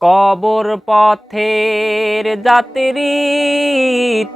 কবর পথের যাত্রী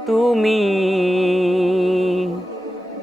তুমি।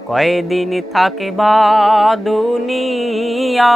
কয়দিন থাকে বা দুনিয়া?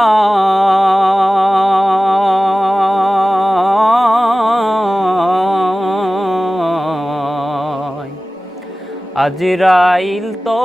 আজরাইল তো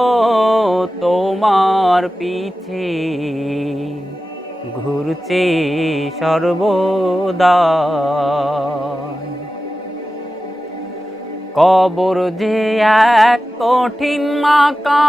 তোমার পিছে ঘুরছে সর্বদা। কবর যে এক কঠিন মাকা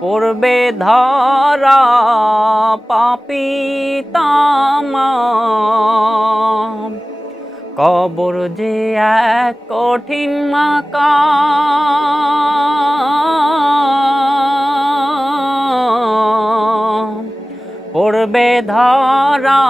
পড়বে ধরা পাপি তামাম। কবর যে এক কঠিন মাকা পড়বে ধরা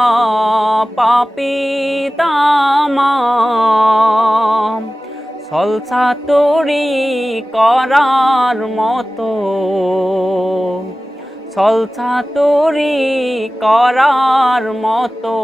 পাপি সলসা তরি করার মতো। সলসা তরি করার মতো।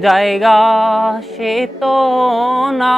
জায়গা সে তো না।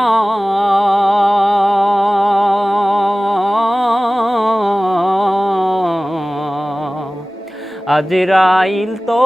আজরাইল তো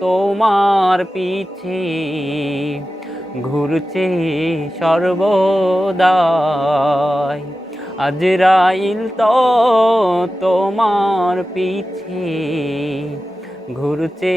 তোমার পিছে ঘুরছে সর্বদাই। আজরাইল তো তোমার পিছে ঘুরছে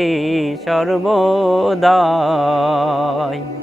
সর্বদাই।